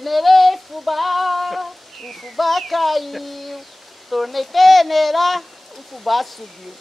peneirei fubá, o fubá caiu. Tornei peneirar, o fubá subiu.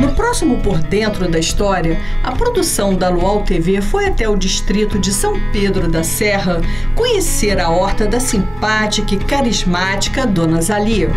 No próximo Por Dentro da História, a produção da Luau TV foi até o distrito de São Pedro da Serra conhecer a horta da simpática e carismática Dona Zalia.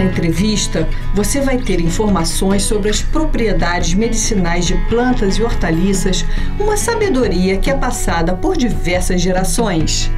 Na entrevista, você vai ter informações sobre as propriedades medicinais de plantas e hortaliças, uma sabedoria que é passada por diversas gerações.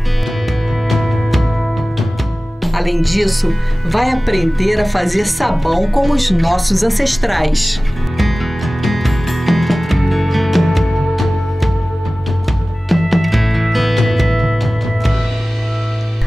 Além disso, vai aprender a fazer sabão como os nossos ancestrais.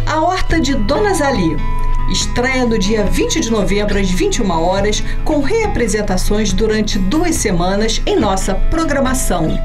A Horta de Dona Zali estreia no dia 20 de novembro às 21 horas, com reapresentações durante duas semanas em nossa programação.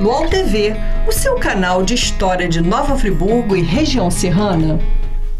Luau TV, o seu canal de história de Nova Friburgo e região serrana.